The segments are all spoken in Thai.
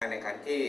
การแข่งขันที่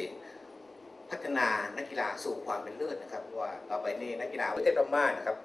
พัฒนานักกีฬาสู่ความเป็นเลิศนะครับเพราะว่าต่อไปนี้นักกีฬาประเทศพม่านะครับ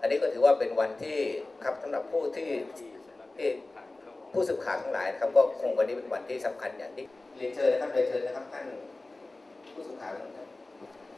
อันนี้ก็ถือว่าเป็นวันที่ครับสำหรับผู้ที่ที่ผู้สืบข่าวทั้งหลายนะครับ ก็คงวันนี้เป็นวันที่สำคัญอย่างยิ่งเรียนเชิญนะครับเรียนเชิญนะครับท่านผู้สืบข่าว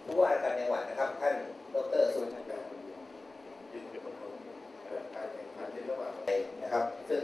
ผู้ว่าการจังหวัดนะครับ ท่านดรสุรชัยนะครับ ซึ่ง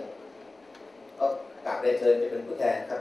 ก็กราบเรียนเชิญจะเป็นผู้แทนครับ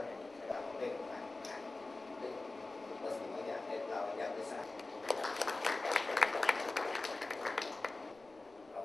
เป็นผู้แทนซึ่งบางสิ่งบางอย่างเนี่ยเราอยากได้ทราบ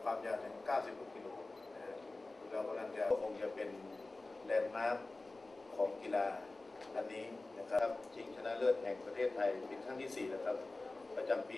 ความยาวถึง 96กิโลนะฮะเรากำลังจะคงจะเป็นแลนด์มาร์คของกีฬาอันนี้นะครับชิงชนะเลิศแห่งประเทศไทยเป็นครั้งที่4แล้วครับ ประจำปี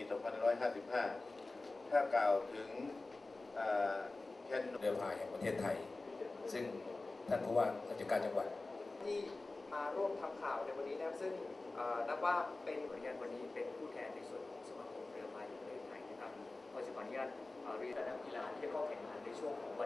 2555 ถ้ากล่าวถึงอ่าแคนเรือพายแห่งประเทศไทย ซึ่งท่านผู้ว่าราชการจังหวัดที่มาร่วมทำข่าวในวันนี้นะครับซึ่งนับว่าเป็นหน่วยงานวันนี้เป็นผู้แทนในส่วนของสมาคมเรือพายแห่งประเทศไทยนะครับก็จะขออนุญาตเอ่อเรียน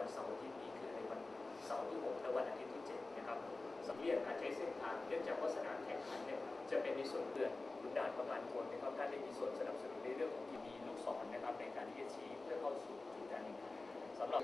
วันเสาร์อาทิตย์นี้คือในวันเสาร์ที่ 6 และวันอาทิตย์ที่ 7 นะครับสำเรียกการใช้เส้นทางเนื่องจากว่าสนามแข่งขันเนี่ยจะเป็นในส่วนเขื่อนขุนด่านประมาณคนนะครับท่านได้มีส่วนสนับสนุนในเรื่องของที่มีลูกศรนะครับในการที่จะชี้เพื่อเข้าสู่จุดการแข่งขันสำหรับ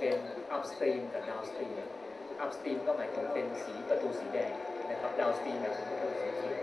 เป็น upstream กับ downstream upstream ก็หมายถึงเป็นสีประตูสีแดงนะครับ downstream หมายถึงประตูสีเขียว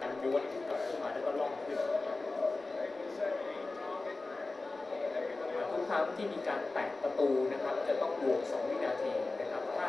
การม้วนกลับขึ้นมาแล้วก็ล่องขึ้นทุก ครั้งที่มีการแตะประตูนะครับ จะต้องบวก 2 วินาทีนะครับ ถ้า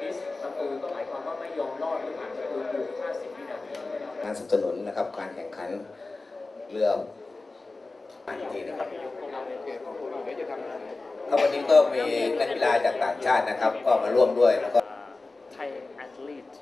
มิสประตูก็หมายความว่าไม่ยอมรอดหรือผ่านประตูบวก 50 วินาทีนะครับการสนับสนุนนะครับการแข่งขันเรืออันทีนะครับครับวันนี้ก็มีนักกีฬาจากต่างชาตินะครับ ก็มาร่วมด้วยแล้วก็ Thai athlete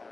uh,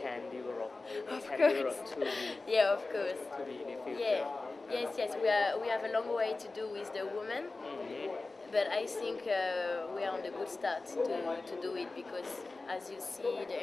can develop Of can course. develop to be Yeah, of course. to be in the future. Yeah. Yes, yes. We are. We have a long way to do with the women, Mhm. but I think uh, we are on the good start to, to do it because, as you see, the